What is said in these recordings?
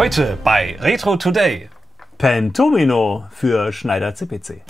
Heute bei Retro Today. Pentomino für Schneider CPC.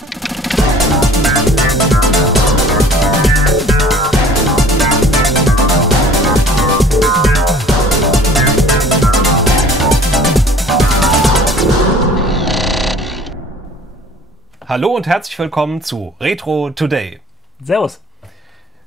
Hallo und herzlich willkommen zu Retro Today. Servus.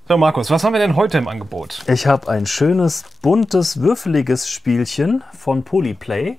So, Markus, was haben wir denn heute im Angebot? Ich habe ein schönes, buntes, würfeliges Spielchen von Polyplay.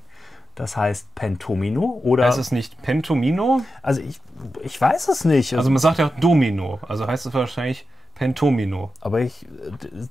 Das heißt Pentomino oder. Heißt es nicht Pentomino? also ich, ich weiß es nicht. Also man sagt ja Domino, also heißt es wahrscheinlich Pentomino. aber ich,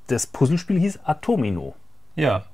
das Puzzlespiel hieß Atomino. Ja,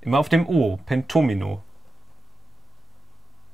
immer auf dem O, Pentomino.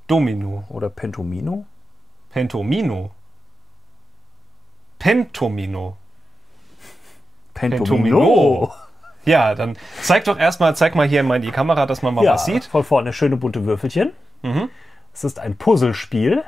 Domino, Oder Pentomino? Pentomino. Pentomino. Pentomino. Ja, dann zeig doch erstmal, zeig mal hier mal in die Kamera, dass man mal Ja, was sieht. von vorne schöne bunte Würfelchen. Mhm. Es ist ein Puzzlespiel.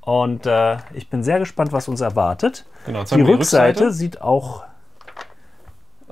Und äh, ich bin sehr gespannt, was uns erwartet. Genau, Die mal Rückseite sieht auch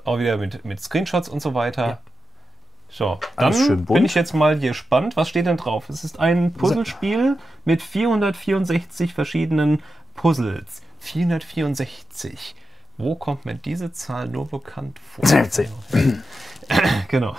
Auch wieder mit, mit Screenshots und so weiter. So, dann bin ich jetzt mal hier gespannt. Was steht denn drauf? Es ist ein Puzzlespiel mit 464 verschiedenen Puzzles. 464. Wo kommt mir diese Zahl nur bekannt vor? 17. genau.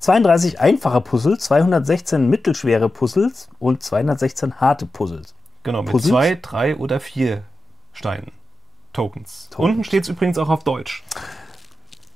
32 einfache Puzzle, 216 mittelschwere Puzzles und 216 harte Puzzles. Genau, mit Puzzles? zwei, drei oder vier Steinen. Tokens. Tokens. Unten steht es übrigens auch auf Deutsch.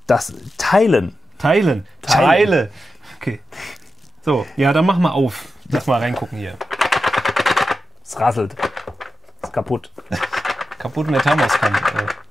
Das Teilen. Teilen. Teilen. Teile. Okay. So, ja, dann mach mal auf. Lass mal reingucken hier. Es rasselt. Ist kaputt. Kaputt mit Thermoskanne. Äh.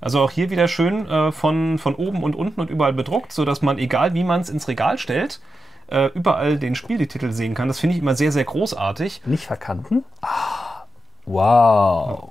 Also auch hier wieder schön äh, von, von oben und unten und überall bedruckt, sodass man, egal wie man es ins Regal stellt, äh, überall den Spieletitel sehen kann. Das finde ich immer sehr, sehr großartig. Nicht verkanten. Ah, wow.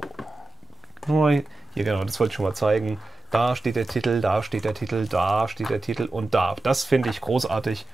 Nur Hier, genau, das wollte ich schon mal zeigen. Da steht der Titel, da steht der Titel, da steht der Titel und da. Das finde ich großartig.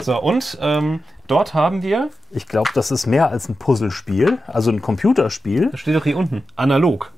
So, und ähm, dort haben wir, Ich glaube, das ist mehr als ein Puzzlespiel, also ein Computerspiel. das steht doch hier unten, analog.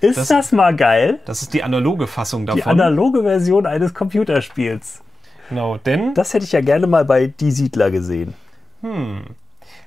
Ist Das- das, mal geil? Das ist die analoge Fassung Die davon. analoge Version eines Computerspiels. genau, denn Das hätte ich ja gerne mal bei Die Siedler gesehen.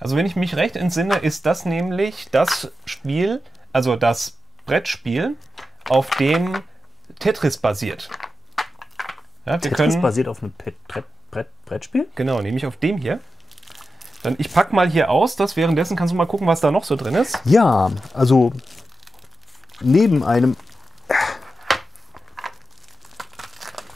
Also wenn ich mich recht entsinne, ist das nämlich das Spiel, also das Brettspiel, auf dem Tetris basiert. Ja, Tetris können, basiert auf einem Pet- Brettspiel? genau, nämlich auf dem hier. Dann ich pack mal hier aus, das währenddessen kannst du mal gucken, was da noch so drin ist. Ja, also neben einem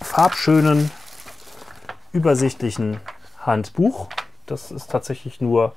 farbschönen, übersichtlichen Handbuch. Das ist tatsächlich nur,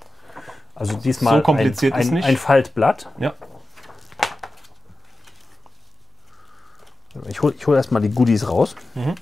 also diesmal So kompliziert ein, ist ein, nicht. ein Faltblatt. Ja, Ich hole ich hol erstmal die Goodies raus. Mhm.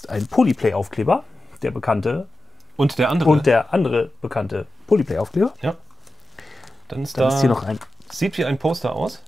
Ist ein Polyplay-Aufkleber, der bekannte und der andere. und der andere bekannte Polyplay-Aufkleber. ja. Dann ist Dann da, ist hier noch ein sieht wie ein Poster aus.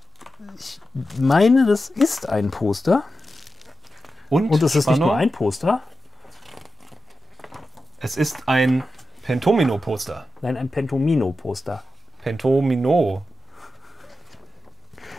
meine, das ist ein Poster. Und, Und es ist nicht nur ein Poster, es ist ein Pentomino-Poster. nein, ein Pentomino-Poster. Pentomino.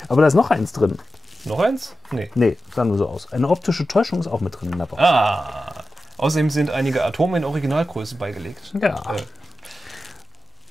Aber da ist noch eins drin. Noch eins? Nee. Nee, sah nur so aus. Eine optische Täuschung ist auch mit drin in der Box. Ah. Außerdem sind einige Atome in Originalgröße beigelegt. Ja. Äh,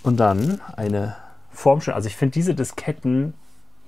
Und dann eine Formschön. Also ich finde diese Disketten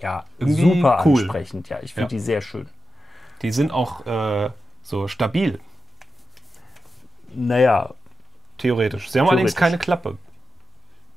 ja Irgendwie super cool. ansprechend. Ja, ich finde Ja. die sehr schön. die sind auch äh, so stabil, Naja, theoretisch. Sie haben allerdings Theoretisch. keine Klappe.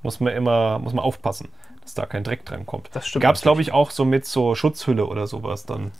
Muss man immer muss man aufpassen, dass da kein Dreck dran kommt. Das stimmt Gab es, glaube ich, auch so mit so Schutzhülle oder sowas dann.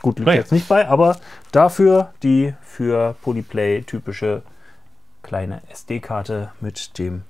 gut, liegt Naja. jetzt nicht bei, aber dafür die für Polyplay typische kleine SD-Karte mit dem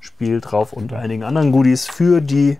Spiel drauf und einigen anderen Goodies für die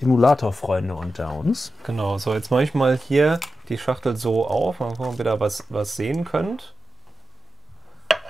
Emulator-Freunde unter uns. Genau, so jetzt mache ich mal hier die Schachtel so auf. Mal gucken, ob ihr da was, was sehen könnt.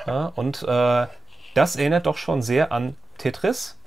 Ja, und äh, das erinnert doch schon sehr an Tetris.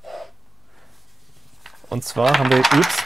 Und zwar haben wir ups,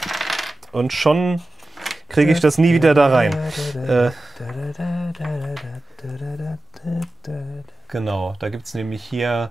und schon kriege ich das nie wieder da rein. Äh, genau, da gibt es nämlich hier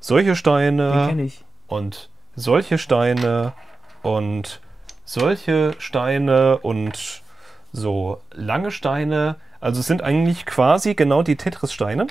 solche Steine ich. und solche Steine und solche Steine und So, lange Steine. Also es sind eigentlich quasi genau die Tetris-Steine.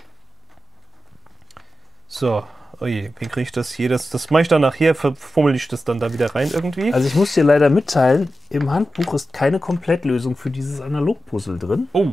So, oje, wie kriege ich das hier? Das, das mache ich dann nachher, verfummel ich das dann da wieder rein irgendwie. Also ich muss dir leider mitteilen, im Handbuch ist keine Komplettlösung für dieses Analogpuzzle drin. Oh,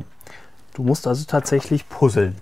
Du musst also tatsächlich puzzeln.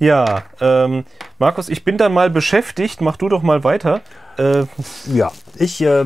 ja. Ähm, Markus, ich bin dann mal beschäftigt. Mach du doch mal weiter. Äh, Ja, ich äh,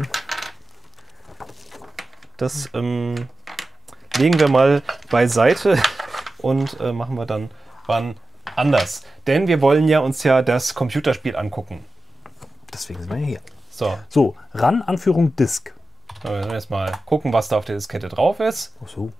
das ähm, legen wir mal beiseite und äh, machen wir dann wann anders. Denn wir wollen ja uns ja das Computerspiel angucken. deswegen sind wir ja hier. So, So, ran Anführung Disk. werden wir jetzt mal gucken, was da auf der Diskette drauf ist. Ach so.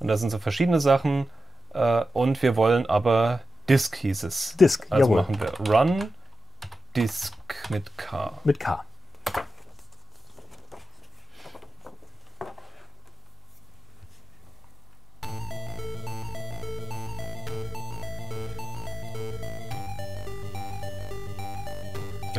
Und da sind so verschiedene Sachen. Äh, und wir wollen aber Disk hieß es. Disk, Also jawohl. machen wir Run Disk mit K. Mit K.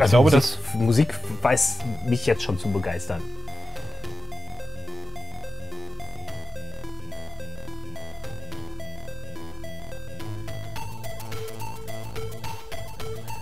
Ich glaube, das Musik, Musik weiß mich jetzt schon zu begeistern.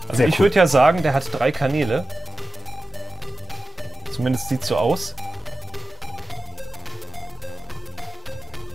Also Sehr ich cool. würde ja sagen, der hat drei Kanäle. Zumindest sieht so aus.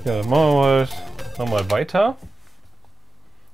Ja, dann machen wir mal, machen wir mal weiter.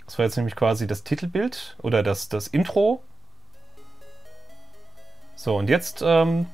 Das war jetzt nämlich quasi das Titelbild oder das, das Intro. So, und jetzt ähm,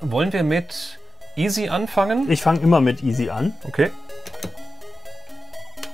wollen wir mit Easy anfangen. Ich fange immer mit Easy an. Okay.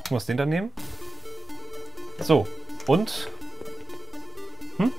Ich muss den dann nehmen. So, und. Hm?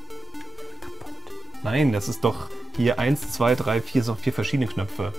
Nein, das ist doch hier 1, 2, 3, 4, so vier verschiedene Knöpfe.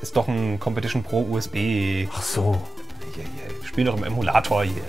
Ist doch ein Competition Pro USB. Ach so. Hier. Wir spielen doch im Emulator hier.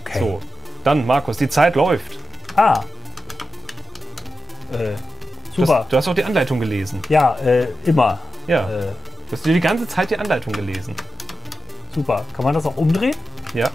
Okay. So, dann Markus, die Zeit läuft. Ah. Äh, Du super. hast, du hast auch die Anleitung gelesen. Ja, äh, immer. Ja. Äh, Du hast dir die ganze Zeit die Anleitung gelesen. super. Kann man das auch umdrehen? Ja.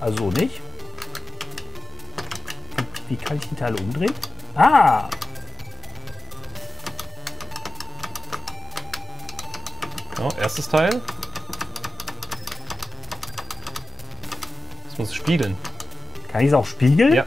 Also so nicht. Wie kann ich die Teile umdrehen? Ah! ja erstes Teil. Das muss spiegeln. Kann ich es auch spiegeln? Ja.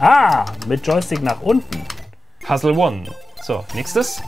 Ah, mit Joystick nach unten. Puzzle One. So, nächstes.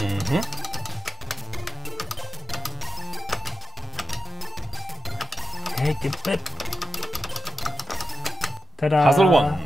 Mhm. Hey, gib mit. Tada. Puzzle One.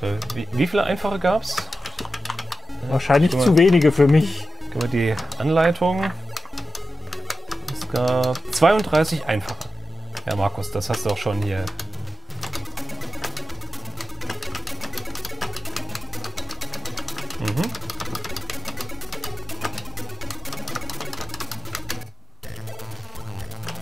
So, wie, wie viele einfache gab's? Wahrscheinlich Guck mal. zu wenige für mich. Gehen wir die Anleitung. Gab 32 einfache. Ja, Markus, das hast du auch schon hier. Mhm.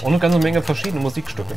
Und eine ganze Menge verschiedene Musikstücke.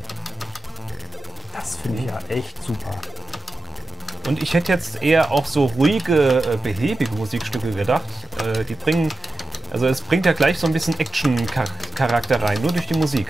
Das finde ich ja echt super. Und ich hätte jetzt eher auch so ruhige, äh, behäbige Musikstücke gedacht. Äh, die bringen, also es bringt ja gleich so ein bisschen Action-Charakter rein, nur durch die Musik.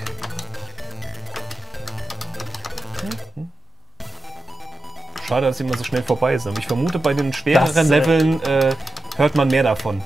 Schade, dass sie immer so schnell vorbei sind. Aber ich vermute, bei den schwereren Das, äh, Leveln äh, hört man mehr davon.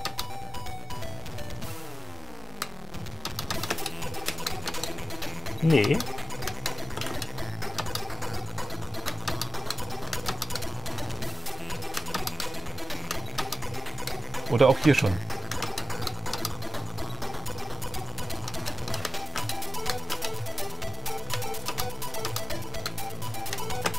Nee. Oder auch hier schon.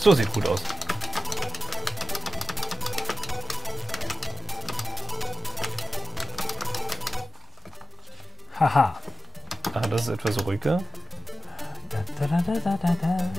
So sieht gut aus. Haha. Ah, das ist etwas ruhiger. Da, da, da.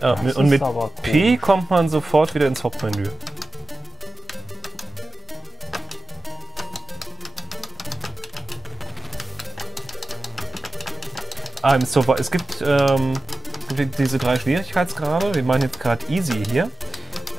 Ah, und mit P kommt man sofort wieder ins Hauptmenü. Im Survi- es gibt ähm, diese drei Schwierigkeitsgrade. Wir machen jetzt gerade Easy hier.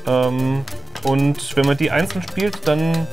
Ähm, und wenn man die einzeln spielt, dann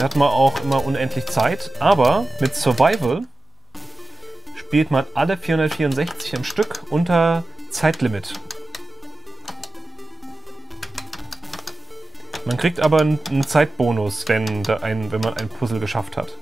hat man auch immer unendlich Zeit. Aber mit Survival spielt man alle 464 am Stück unter Zeitlimit. Man kriegt aber einen Zeitbonus, wenn, ein, wenn man ein Puzzle geschafft hat.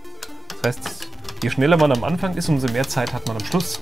Das heißt, je schneller man am Anfang ist, umso mehr Zeit hat man am Schluss.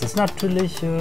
Das ist natürlich. Äh,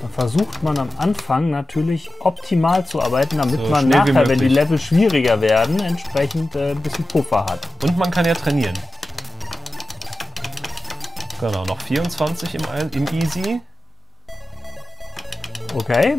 da versucht man am Anfang natürlich optimal zu arbeiten, damit So man nachher, wenn die. Level schwieriger werden, entsprechend äh, ein bisschen Puffer hat. Und man kann ja trainieren. Genau, noch 24 im, im Easy, Okay.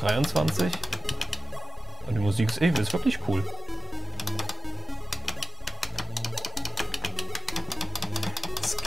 23. Und die Musik ist, ey, ist wirklich cool.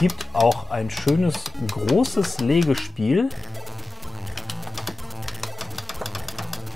Gibt auch ein schönes, großes Legespiel.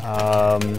Ähm,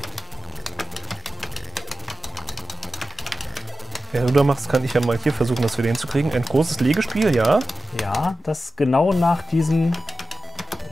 Wenn du da machst, kann ich ja mal hier versuchen, das wieder hinzukriegen. Ein großes Legespiel, ja. ja, das genau nach diesem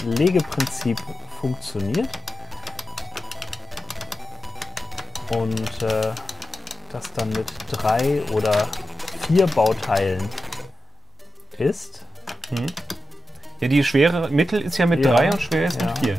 Legeprinzip funktioniert. Und äh, das dann mit drei oder vier Bauteilen ist. Ja, die schwere Mittel ist ja mit Ja, 3 und schwer ist ja. mit 4.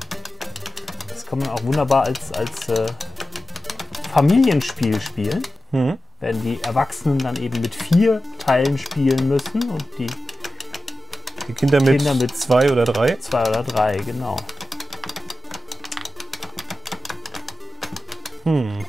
Das kann man auch wunderbar als, als äh, Familienspiel spielen. Mhm. Werden die Erwachsenen dann eben mit vier Teilen spielen müssen und die Die Kinder mit Kinder mit 2 oder 3. zwei oder drei, genau. Hm.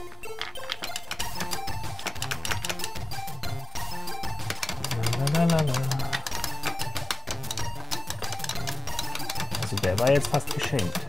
Geschenkt.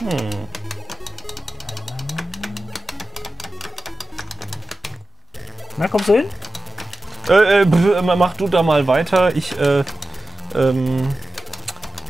Hm. Na, kommst du hin? Äh, äh, pf, mach du da mal weiter. Ich, äh, ähm,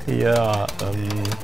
ja, ähm.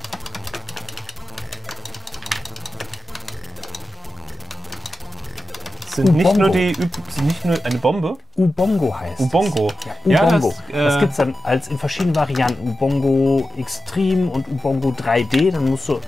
Sind nicht nur die, sind nicht nur eine Bombe? Ubongo heißt es. Ubongo. Ja, Ubongo. das, das, äh, gibt es dann als in verschiedenen Varianten. Ubongo Extreme und Ubongo 3D. Dann musst du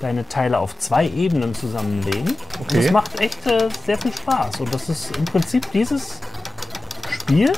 deine Teile auf zwei Ebenen zusammenlegen. Und Okay. Das macht echt äh, sehr viel Spaß. Und das ist im Prinzip dieses Spiel.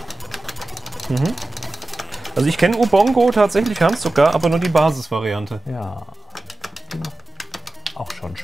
Also ich kenne Ubongo tatsächlich, es sogar, aber nur die Basisvariante. Ja. Auch schon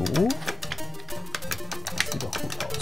So. Das sieht doch gut aus.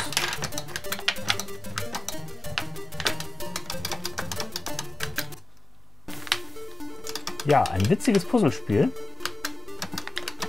Ja, ein witziges Puzzlespiel.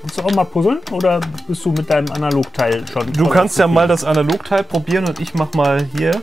Willst du auch mal puzzeln oder bist du mit deinem Analogteil schon? Du kannst ja mal das Analogteil probieren und ich mach mal hier.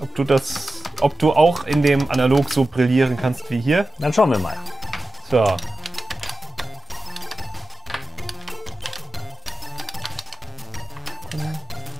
Ob du das, ob du auch in dem Analog so brillieren kannst wie hier. Dann schauen wir mal. So.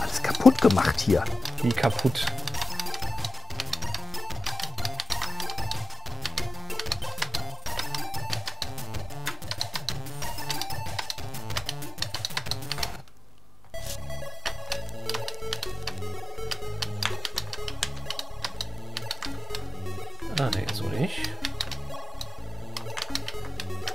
Alles kaputt gemacht hier. Wie kaputt.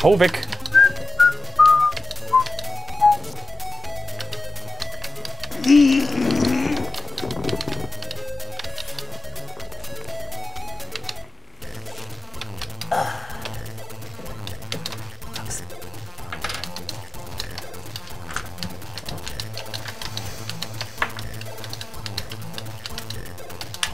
Hau weg!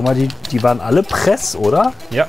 Sag mal, die, die waren alle Press, oder? Ja,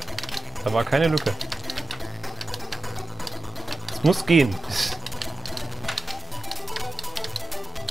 Da war keine Lücke. Es muss gehen.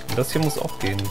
Und das hier muss auch gehen.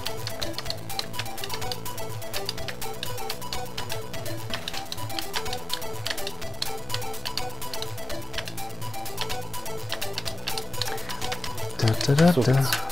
Da, da, da, So. da.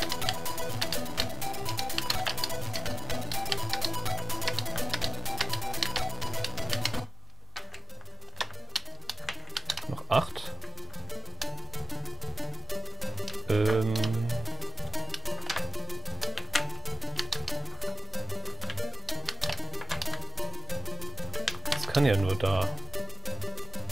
Kann ja nur da.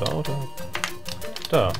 Da oder? Da.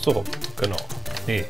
So, genau. Nee.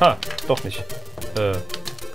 Ha, doch nicht. Äh,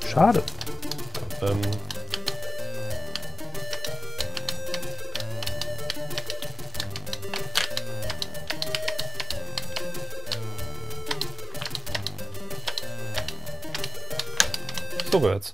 Schade. ähm. So gehört's.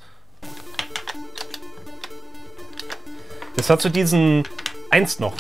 Jetzt hast du diesen eins noch.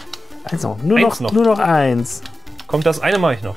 Noch. Nur, Eins noch, noch. nur noch eins. Kommt das eine mache ich noch.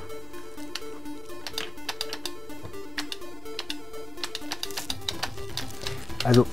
Also.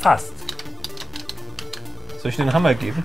Fast. Soll ich den Hammer geben?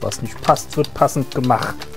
Was nicht passt, wird passend gemacht.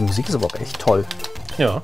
Die Musik ist aber auch echt toll. Ja.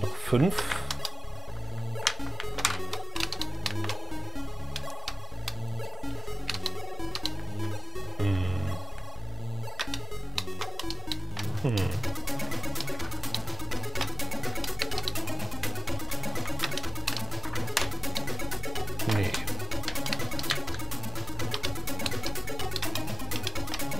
Noch fünf.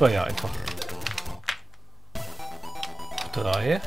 War ja einfach. Drei.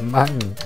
Mann.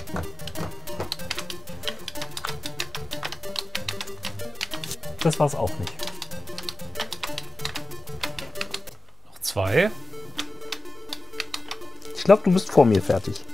Das war's auch nicht. Zwei. Ich glaube, du bist vor mir fertig.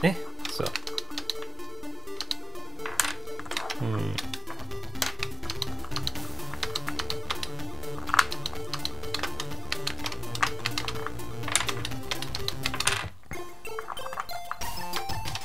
Nee. So. Hm.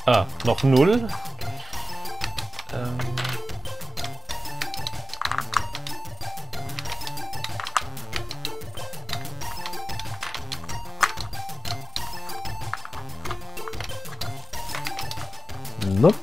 Ah, noch null. Nope.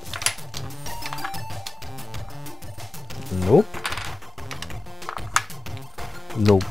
Nope. Nope.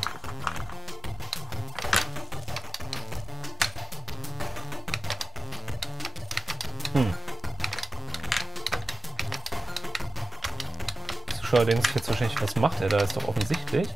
Zuschauer denken sich jetzt wahrscheinlich, was macht er da? Ist doch offensichtlich.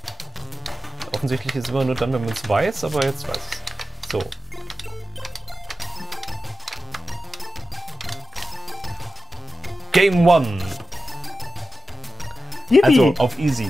Offensichtlich ist immer nur dann, wenn man es weiß, aber jetzt weiß es. So. Game One. Yippie. Also auf easy.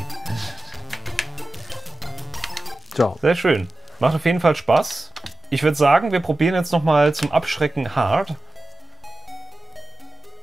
Ciao. Sehr schön. Macht auf jeden Fall Spaß. Ich würde sagen, wir probieren jetzt nochmal zum Abschrecken hart.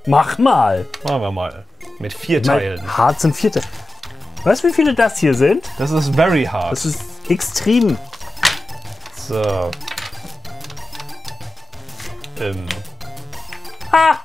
Mach mal. Machen wir mal. Mit vier Mein Teilen. Hart sind vierte. Weißt du, wie viele das hier sind? Das ist very hard. Das ist extrem. so. Ähm, Ha!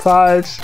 Falsch.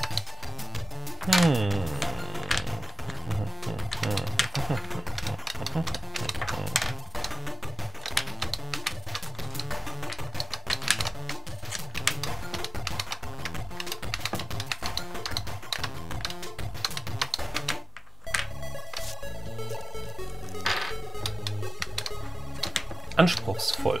Anspruchsvoll.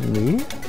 Nee.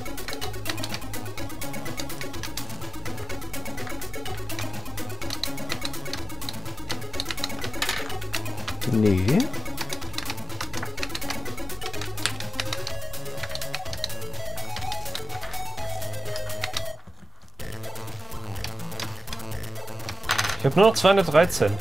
Habe nur noch 213.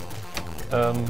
Ähm,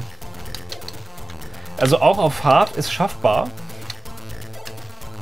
also auch auf Hard ist schaffbar.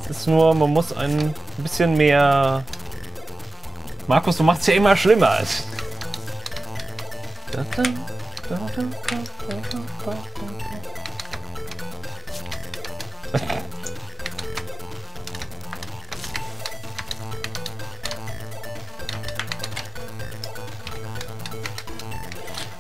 Es ist nur, man muss ein bisschen mehr... Markus, du machst ja immer schlimmer.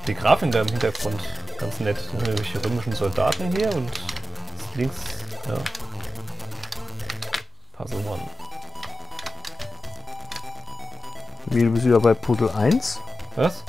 Die Grafik da im Hintergrund, ganz nett. Sind irgendwelche römischen Soldaten hier und links, ja. Puzzle One. Wie, du bist wieder bei Puzzle 1? Was?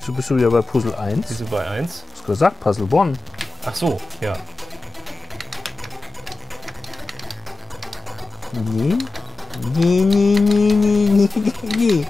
Wieso bist du wieder bei Puzzle 1? Diese bei 1? Du hast gesagt, Puzzle 1. Ach so, ja. Nee. Nee, nee, nee, nee, nee, nee.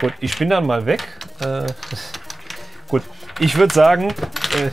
Gut, ich bin dann mal weg. Äh, gut, ich würde sagen, äh,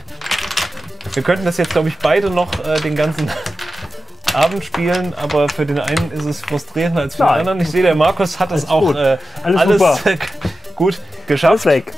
wir könnten das jetzt, glaube ich, beide noch äh, den ganzen Abend spielen, aber für den einen ist es frustrierender als für den Nein. anderen. Ich sehe, der Markus hat es auch gut. äh, Alles alles, super. gut geschafft. weg.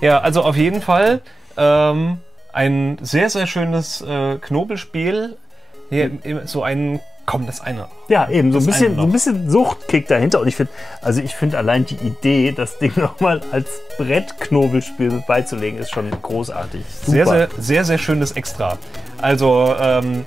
Ja, also auf jeden Fall ähm, ein sehr, sehr schönes äh, Knobelspiel. Hier, im- so ein, komm, das eine. Ja, eben, so ein bisschen, so ein bisschen Suchtkick dahinter. Und ich finde, also ich finde allein die Idee, das Ding nochmal als Brettknobelspiel beizulegen, ist schon großartig. Super. Sehr, sehr, sehr, sehr schönes Extra. Also, ähm,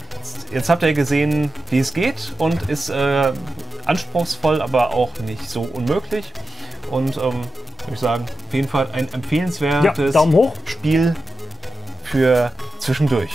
jetzt habt ihr gesehen, wie es geht und ist äh, anspruchsvoll, aber auch nicht so unmöglich. Und ähm, würde ich sagen, auf jeden Fall ein ja, empfehlenswertes Daumen hoch. Spiel für zwischendurch.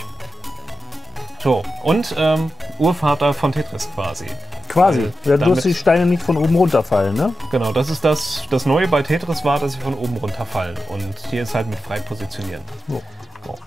So, und ähm, Urvater von Tetris quasi. Quasi. Du hast die Steine nicht von oben runterfallen, ne? Genau, das ist das, das Neue bei Tetris war, dass sie von oben runterfallen. Und hier ist halt mit frei positionieren. So.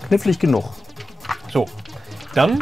Knifflig genug. So, dann,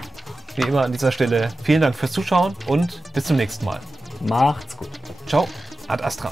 wie immer an dieser Stelle, vielen Dank fürs Zuschauen und bis zum nächsten Mal. Macht's gut. Ciao, ad astra.